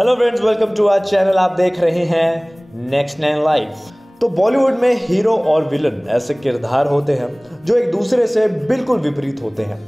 Hello friends welcome to our channel आप देख रहे हैं नेक्स्ट नाइन लाइफ तो बॉलीवुड में हीरो और विलन ऐसे किरदार होते हैं जो एक दूसरे से बिल्कुल विपरीत होते हैं।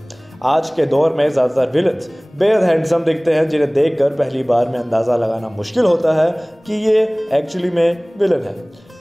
आज के दौर में ज़्यादातर विलन्स बेहद हैंडसम दिखते हैं, जिन्हें देखकर पहली बार में अंदाज़ा लगाना मुश्किल होता है कि ये एक्चुअली में विलन है।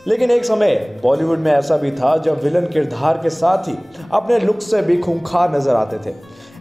लेकिन एक समय बॉलीवुड में ऐसा भी था जब विलन किरदार के साथ ही अपने लुक से भी खूंखार नज़र आते थे।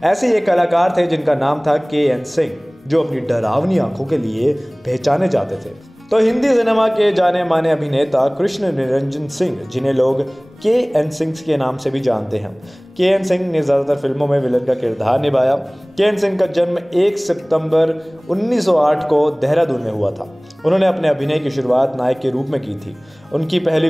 ऐसे ये कलाकार थे जिनका नाम था के एन सिंह जो अपनी डरावनी आँखों के लिए पहचाने जाते थे। तो हिंदी सिनेमा के जाने माने अभिनेता कृष्ण निरंजन सिंह, जिन्हें लोग के एन सिंह के नाम से भी जानते हैं। के एन सिंह ने ज़्यादातर फ़िल्मों में विलन का किरदार निभाया। के एन सिंह का जन्म 1 सितंबर 1908 को देहरादून में हुआ था। उन्होंने अपने अभिनय की शुरुआत नायक के रूप में की थी। उनकी पहली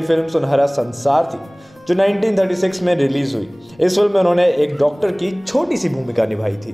फ़िल्म सुनहरा संसार थी, जो 1936 में रिलीज़ हुई। इस फ़िल्म में उन्होंने एक डॉक्टर की छोटी सी भूमिका निभाई थी।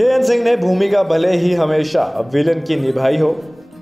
के सिंह ने भूमिका भले ही हमेशा विलन की निभाई हो,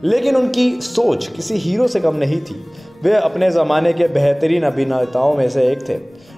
लेकिन उनकी सोच किसी हीरो से कम नहीं थी। वे अपने ज़माने के बेहतरीन अभिनेताओं में से एक थे,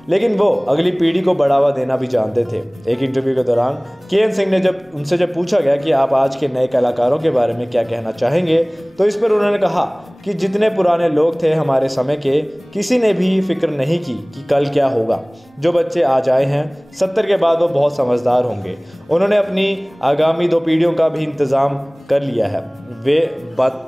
लेकिन वो अगली पीढ़ी को बढ़ावा देना भी जानते थे। एक इंटरव्यू के दौरान के सिंह ने जब, उनसे जब पूछा गया कि आप आज के नए कलाकारों के बारे में क्या कहना चाहेंगे तो इस पर उन्होंने कहा कि जितने पुराने लोग थे हमारे समय के, किसी ने भी फ़िक्र नहीं की कि कल क्या होगा। जो बच्चे आज आए हैं, सत्तर के बाद वो बहुत समझदार होंगे। उन्होंने अपनी आगामी दो पीढ़ियों का भी इंतज़ाम कर लिया है। वे बात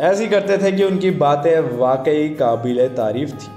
ऐसी करते थे कि उनकी बातें वाकई काबिल तारीफ़ थी।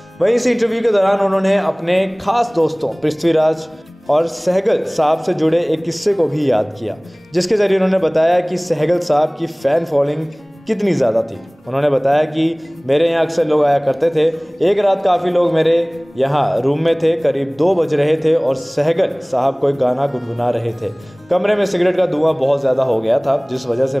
वहीं इस इंटरव्यू के दौरान उन्होंने अपने खास दोस्तों, पृथ्वीराज और सहगल साहब से जुड़े एक किस्से को भी याद किया, जिसके ज़रिए उन्होंने बताया कि सहगल साहब की फ़ैन फॉलोइंग कितनी ज़्यादा थी। उन्होंने बताया कि मेरे यहाँ अक्सर लोग आया करते थे। एक रात काफ़ी लोग मेरे यहाँ रूम में थे, करीब दो बज रहे थे और सहगल साहब कोई गाना गुनगुना रहे थे। कमरे में सिगरेट का धुआँ बहुत ज़्यादा हो गया था, जिस वजह से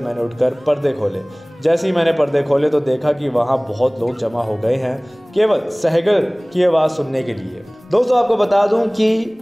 मैंने उठकर पर्दे खोले। जैसे ही मैंने पर्दे खोले तो देखा कि वहाँ बहुत लोग जमा हो गए हैं, केवल सहगल की आवाज़ सुनने के लिए। दोस्तों, आपको बता दूँ कि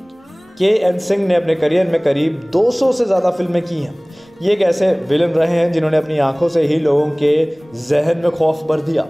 के एन सिंह ने अपने करियर में करीब 200 से ज़्यादा फ़िल्में की हैं। ये एक ऐसे विलन रहे हैं जिन्होंने अपनी आँखों से ही लोगों के जहन में खौफ भर दिया?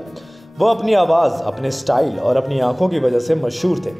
वो अपनी आवाज़, अपने स्टाइल और अपनी आँखों की वजह से मशहूर थे।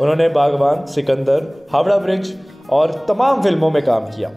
उन्होंने बागवान, सिकंदर, हावड़ा ब्रिज और तमाम फ़िल्मों में काम किया।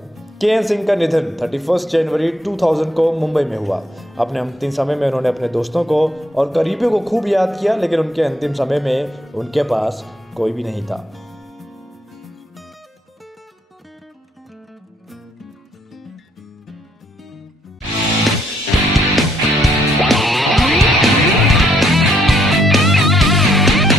के एन सिंह का निधन 31 जनवरी 2000 को मुंबई में हुआ। अपने अंतिम समय में उन्होंने अपने दोस्तों को और करीबियों को खूब याद किया, लेकिन उनके अंतिम समय में उनके पास कोई भी नहीं था।